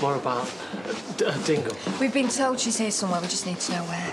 Moira Barton uh, D- uh, Dingle. We've been told she's here somewhere. We just need to know where.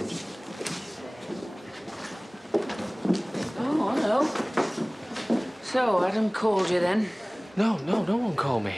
Oh, hello. So, Adam called you then? No, no, no one called me.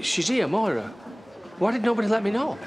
She's here, Moira. Why did nobody let me know?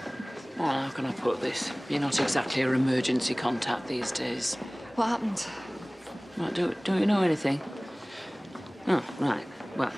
Well, how can I put this? You're not exactly her emergency contact these days. What happened? Right, do, don't you know anything? Oh, right. Well,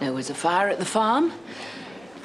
there was a fire at the farm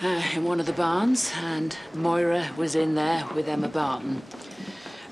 uh, in one of the barns, and Moira was in there with Emma Barton.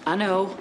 I know.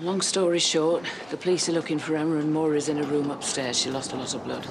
Long story short, the police are looking for Emma, and Moira's in a room upstairs. She lost a lot of blood.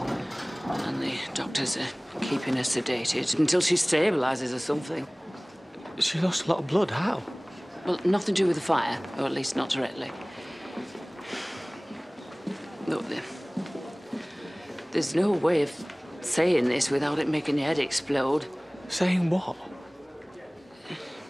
And the doctors are keeping her sedated until she stabilises or something. She lost a lot of blood. How? Well, nothing to do with the fire, or at least not directly. Look, there- there's no way of saying this without it making your head explode. Saying what?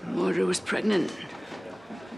Moira was pregnant.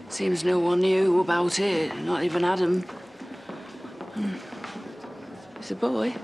Seems no one knew about it, not even Adam. Hmm. It's a boy.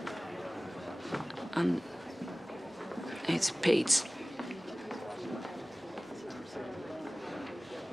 And it's Pete's.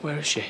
Where is she?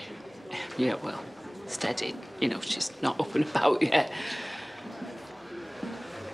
Yeah, well, steady. You know, she's not up and about yet.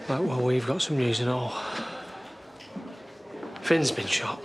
Right, well, we've got some news and all. Finn's been shot.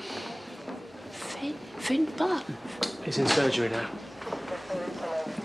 Finn, Finn Barton. He's in surgery now.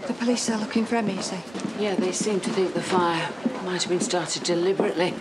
The police are looking for Emma, you say? Yeah, they seem to think the fire might have been started deliberately.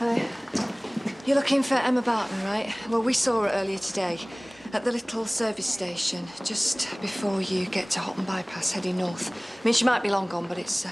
Hi. You're looking for Emma Barton, right? Well, we saw her earlier today at the little service station just before you get to Houghton Bypass heading north. I mean, she might be long gone, but it's uh,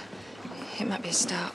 it might be a start.